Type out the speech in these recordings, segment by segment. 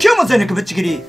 今日も全力ぶっちぎり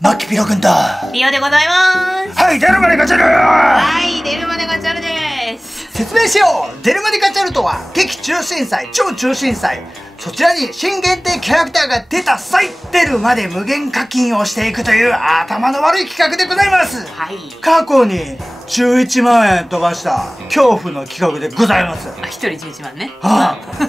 マキピロくんだリオでございます。はい出るまでガチャルはい出るまでガチャルです。説明しよう。出るまでガチャルとは劇中心祭超中心祭。そちらに新限定キャラクターが出た際出るまで無限課金をしていくという頭の悪い企画でございます。はい。過去に11万円飛ばした恐怖の企画でございます。あ一人11万ね。はあ。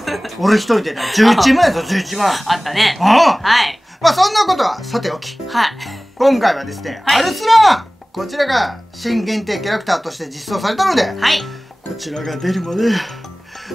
俺一人でな11万円と11万。あったね。ああはいまあそんなことはさておき。はい。今回はですね、はい。アルスラーンこちらが新限定キャラクターとして実装されたのではい。こちらが出るまで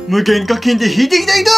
無限課金で引いていきたいと。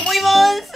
思います。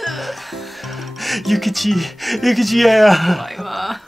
ゆきちゆきちや怖いわ。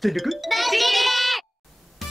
全力？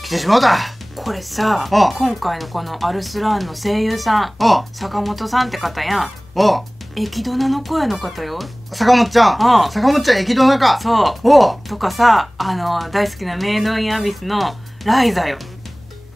来てしまうだこれさあ。今回のこのアルスラーンの声優さんお坂本さんって方やん。お駅ドナの声の方よ。坂本ちゃあん。坂本ちゃん駅ドナか。そおう。とかさあの大好きなメイドインアビスのライザよ。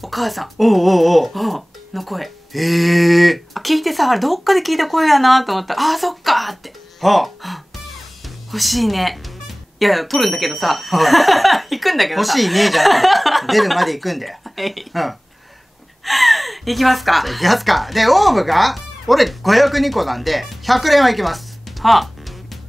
お母さん。おうおうおう。うん。の声。へえ。あ聞いてさあれどっかで聞いた声やなと思った。らあーそっか。ーって。は欲しいね。いやいや撮るんだけどさ。あ、は 行くんだけい、どさ。欲しいねじゃない。出るまで行くんだよ。はい。うん。行きますか。行きますか。でオーブが俺502個なんで100連はいきます。はあ。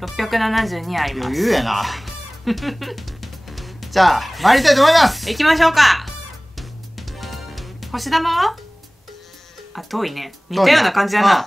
672あります。余裕やな。じゃあ参りたいと思います。行きましょうか。星玉は？あ遠いね。似たような感じだな。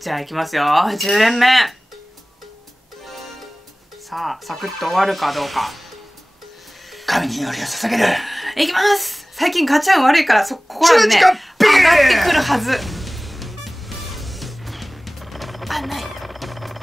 じゃあ行きますよ。10連目。さあサクッと終わるかどうか。神に祈りを捧げる。行きます。最近ガチャ運悪いからそこからね上がってくるはず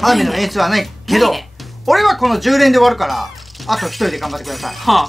雨の演出はないけどね。俺はこの10連で終わるからあと1人で頑張ってください。はあ。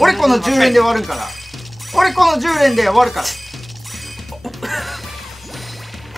俺この10連で終わるから俺この10連で終わるから。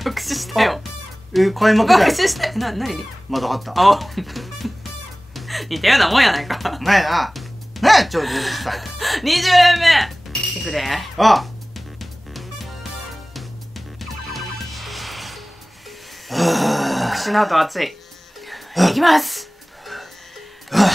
爆死したよ。えー、開幕だよ爆死したな何？まだあった。あ。似たようなもんやないか。なんやな。なんや超10歳20連目。いくで。あ。爆 死の後熱い。いきます。はい。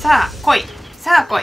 さあ来い。さあ来い。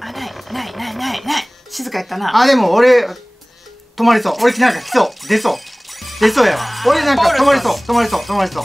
あないないないないない。静かやったな。あでも俺止まりそう。俺なんか来そう。出そう。出そうやわ。俺なんか止まりそう。止まりそう。止まりそう。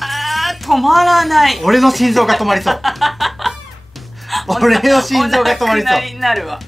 あー止まらない。俺の心臓が止まりそう。俺の心臓が止まりそう。ななるわ。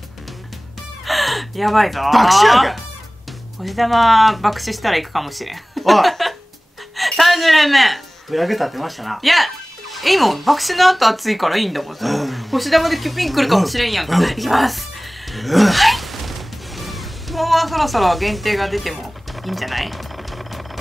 やばいぞ。爆死やんか星玉爆死したら行くかもしれん。おい。30連目。立ってましたな。いやいいもん。爆死の後暑いからいいんだもん、ん。星玉でキュピン来るかもしれんやん。か、いきます、はい。もうそろそろ限定が出てもいいんじゃない？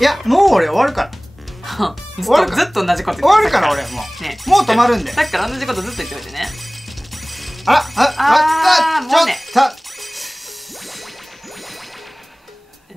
いやもう俺終わるから。ずっずっと同じこと終わるから俺俺も。ね。うもう止まるんで。さっきから同じことずっと言っておいてね。あらああちょあーもうね。っと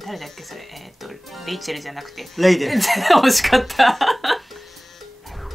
誰だっけそれ？えっ、とレイチェルじゃなくて。レイデル 惜しかった。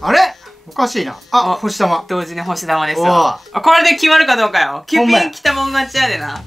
あれ？おかしいな。ああ星玉。同時に星玉ですおよこれで決まるかどうかよ。キュピン来たもん勝ちやでな。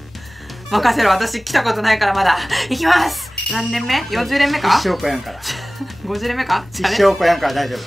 任せろ。私来たことないからまだ。行きます。何年目 ?40 連目か？一生子やんから。50連目か？一生子やんから大丈夫。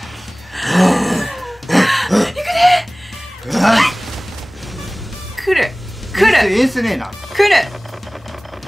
来る。来る。演出ねえな。来る。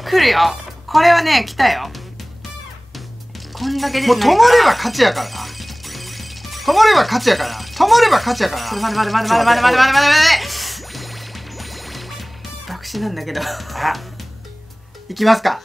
来るよこれはね来たよ。こんだけもう止まれば勝ちやからな。止まれば勝ちやから。止まれば勝ちやから。ちょっと待って待て待て待て待て待て。爆死なんだけど。あきますか。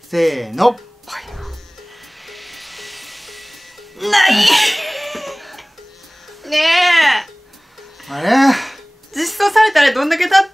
せーの。ない。ねえあれ？実装されたらどんだけ経っ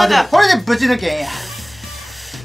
まだ。これでぶち抜けへんや。ス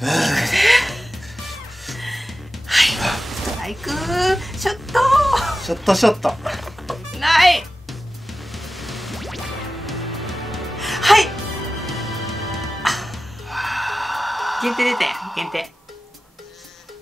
トライクショットショットショットない。はい。あ限定出て限定。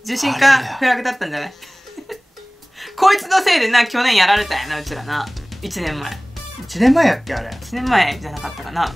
受信化あれやフラグだったんじゃない？こいつのせいでな去年やられたんやなうちらな。1年前。1年前やっけあれ。1年前じゃなかったかな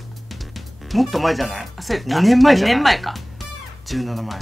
もっと前じゃない？あそうやった。二年前じゃない？2年前か。17前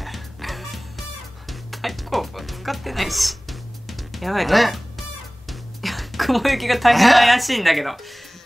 最高使ってないし。やばいな、ね雲行きが大変怪しいんだけど。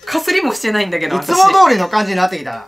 かすりもしてないんだけどいつも私通りの感じになってきたな。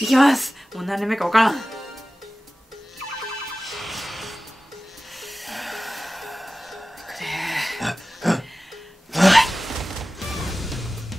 いきます。もう何年目か分からん。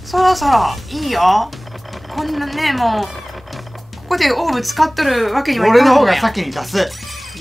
そろそろいいよこんなねもうここでオーブ使っとるわけにはいかん俺の方がや先に出す。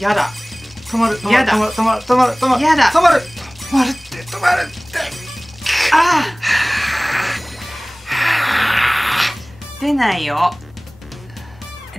やだ。止まる。止まる。止まる。止まる。止まる。止まる。やだ。止まる。止まるって。止まるって。あー出ないよ。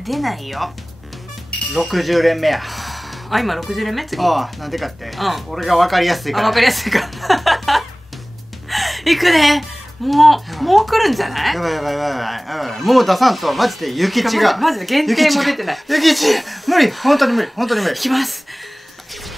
出ないよ。60連目や。あ今60連目次？あああなんでかって、うん。俺が分かりやすいから。分かりやすいか 行くねもうもう来るんじゃない？やばいやばいやばいやばい。もう出さんとマジで諭吉が。マジで限定も出てない。諭吉無理。本当に無理。本当に無理。行きます。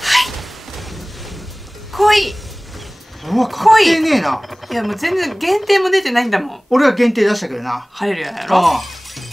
はい。来い。うわ確定ねえな。い。やもう全然限定も出てないんだもん。俺は限定出したけどな。晴れるややろあ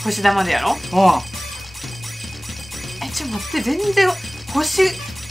星玉でやろ？ああえちょっと待って全然星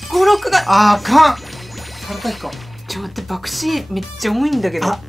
56がああかん。サルタヒコ。ちょっと待って爆死めっちゃ多いんだけど。あ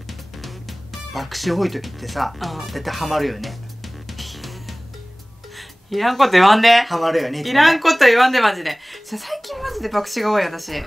爆死多い時ってさうん。絶対ハマるよね。いらんこと言わんで。ハマるよねいらんここと言わんでマジで。さ最近マジで爆死が多い私。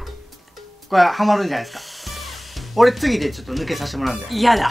これハマるんじゃないですか。俺次でちょっと抜けさせてもらうんだよ。嫌だ。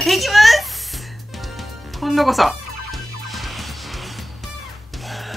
いきます。今度こそ。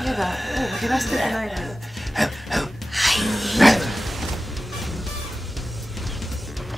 嫌だ。もう減らしてくないのにはい。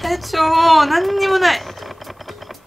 えちょ何にもない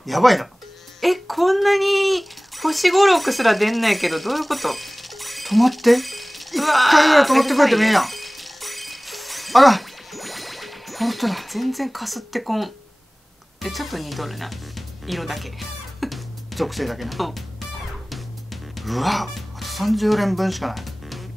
やばいな。えこんなに星56すら出んないけどどういうこと？止まって。一回ぐらい止まってくれてもええやん。あら。本当だ全然かすってこん。えちょっと似とるな。色だけ。属性だけな。うん。うわあと30連分しかない。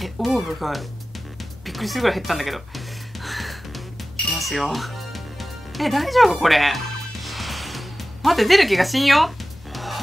えオーブがびっくりするぐらい減ったんだけど。いきますよ。え大丈夫？これ待って出る気がしんよ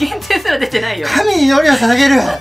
限定すら出てないよ。神に祈りを捧げる。や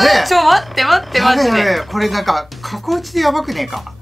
べえ。ちょ待って待ってマジやべえやで。べえ。これなんか過去打ちでやばくねえか？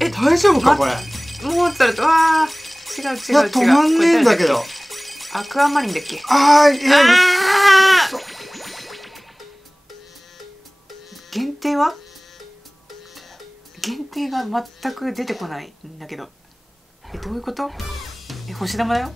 え大丈夫かこれ？モーツァルトわー違う違う違う。いや止まんねえんだけど。アクアマリンだっけ？あーいやあー！限定は？限定が全く出てこないんだけど。えどういうこと？え星玉だよ。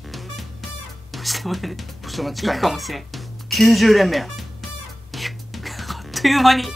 星玉だね。星もい近いな。くかもしれん。90連目や。あっという間に。い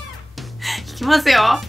きますよ。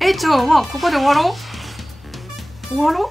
えちょまあここで終わろう？終わろう？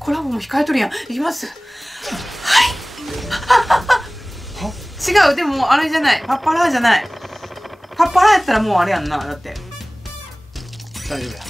コラボも控えとるやん。いきます。はい。違う。でもあれじゃない。パッパラーじゃない。パッパラーやったらもうあれやんな。だって大丈夫や。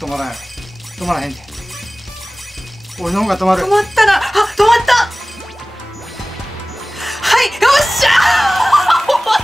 止まらない止まらへんて。俺の方が止まる。止まったらあ止まった。はいよっしゃー。終わった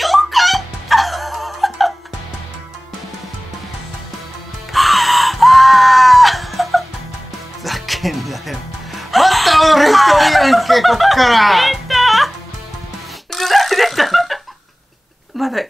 よかった。ふざけんなよ。また俺一人やんけこっから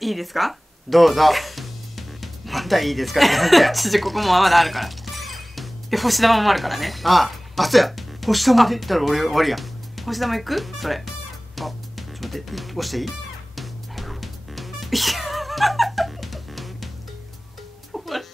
いいですか？どうぞ。またいいですか？ってなんて ちょここもまだあるから。で星玉もあるからね。ああそうや。星玉で言ったら俺終わりや星玉いく？それ。ょっと待って。い押していい？終わり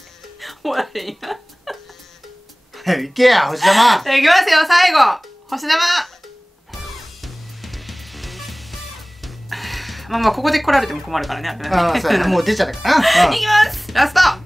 終わりや。早く行けや星玉。いきますよ最後。星玉まあまあここで来られても困るからねあれああそうやな。もう出ちゃったから。いきます。ラスト。はい。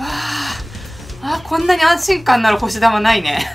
わああこんなに安心感のある星玉ないね。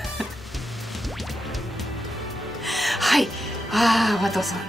はい。ああワトソンだ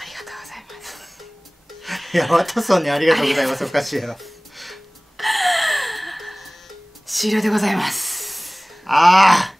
ありがとうございます。いやワトソンにありがとうございます。おかしいやろ。終了でございます。あ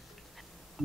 あ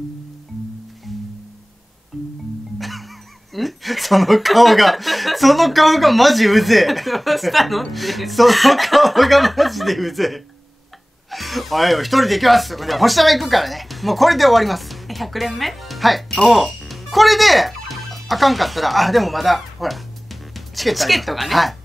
その顔がその顔がマジうぜ。えどうしたの？ってその顔がマジでうぜ。えおい一人で行きます。で星玉行くからね。もうこれで終わります。100連目？はい。おこれであかんかったらあでもまだほらチケットチケットがね。はい。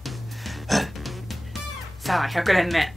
さあ100連目。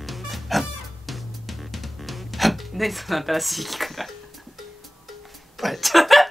何その新しい企画。はい。引っ張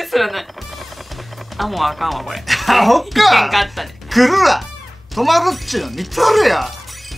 ってすらない。あもうあかんわこれ。あほっか。かったね。来るわ止まるっちゅうの見とるや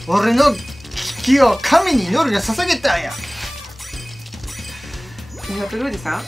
俺の危機を神に祈るが捧げたんや。ミラクルおじさん？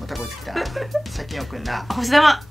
またこいつ来た。先に送んな。あ星玉。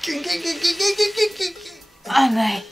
キュンキュンキュンキュンキュンキュンキュンキュンキュンあない。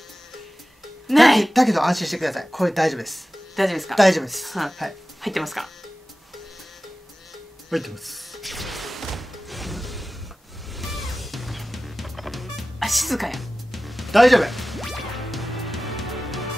だない。けだけど安心してください。これ大丈夫です。大丈夫ですか？大丈夫です。ははいい。入ってますか？入ってます。あ静かや。大丈夫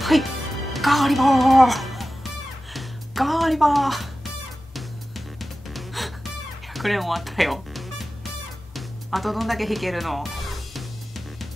はい。ガーリバー。ガーリバー。100連終わったよ。あとどんだけ弾けるの？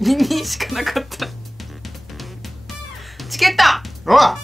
耳しかなかった。チケット！おわ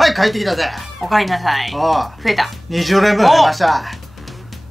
はい帰ってきたぜ。おかえりなさい。増えた。20連分出ました。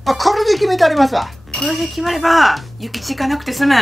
あこれで決めてありますわ。これで決まれば諭吉行かなくて済む。行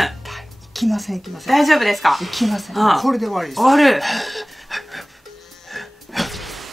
きません行きません。大丈夫ですか？行きません。ああこれで終わりです。終わる。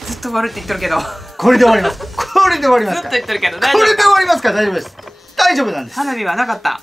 ずっと終わるって言ってるけど。これで終わります。これで終わりますずっと言ってるけどこ大丈夫。れで終わりますか。ら大丈夫です。大丈夫なんです。花火はなかった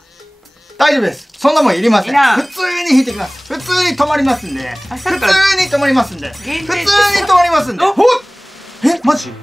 大丈夫です。そんなもんいりません。普通に引いてきます。普通に止まりますんで。普通に止まりますんで。普通に止まりますんで。おほっ。えマジ？危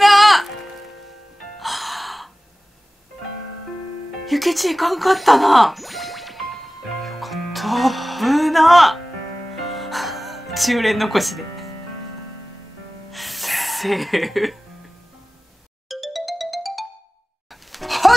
なゆけちいかんかったな。危な 中連残しで。セー。フ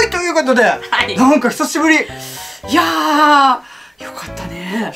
はいということで、い。なんか久しぶり。いやーよかったね。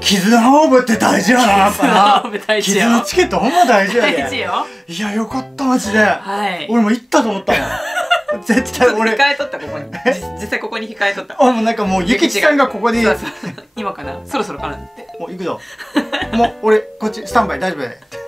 絆を覚えて大事やな絆絆チケットほんま大事やで。大事よ。いやよかったマジで、はい。俺も行ったと思ったもん。絶対俺。控えとったここに。実実際ここに控えとった。あもうなんかもうゆきちさんがここで。そうそう。今かな？そろそろかな？ってもう行くぞ。もう俺こっちスタンバイ。大丈夫やでって。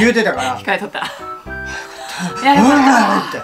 言うてたから。控えとった。いやよかっーって。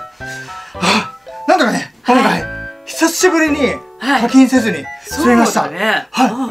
あなんとかね今回、久しぶりにはい。課金せずにた済みました、ねはい。うん。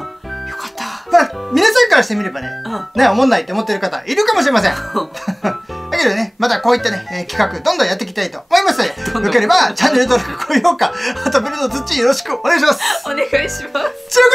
よかった。まあ皆さんからしてみればねうん。ね思んないって思ってる方いるかもしれません。だけどねまたこういったね、えー企画どんどんやっていきたいと思います。のでよければチャンネル登録高評価 あとベルの通知よろしくお願いします。お願いします。というこ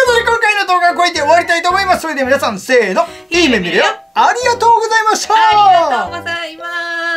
とで今回の動画はこれで終わりたいと思います。それでは皆さんせーの。いい目見るよ。ありがとうございました。ありがとうございま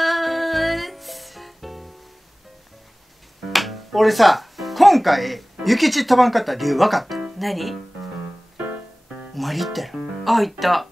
す俺さ今回諭吉飛ばんかった理由分かった。何？お前に言ったやろ。あ言った。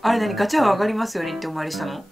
あれ何？ガチャは上がりますようにってお参りしたの？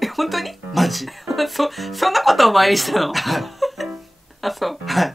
え本当に？マジ。そそんなことお参りしたの？あそう。はい。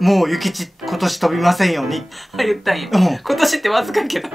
もう諭吉今年飛びませんように。あ言ったんや。うん。今年ってわずかやけど。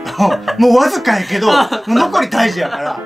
もうわずかやけど もう残り大事やから。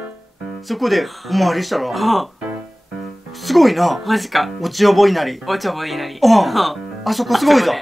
そこでお参りしたらあすごいな。マジか。落ち覚えなり。おちょぼいなり。うん。うん。あそこすごいぞ。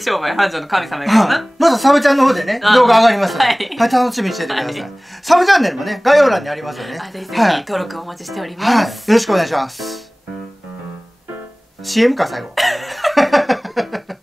商売繁盛の神様やから。はいなまずサブチャンの方でねうん。動画上がりますので、ははいい、楽しみにしててください、はい。サブチャンネルもね概要欄にありますよね。あぜひぜはい。ひ登録お待ちしておりはい、ますよろしくお願いします。CM か最後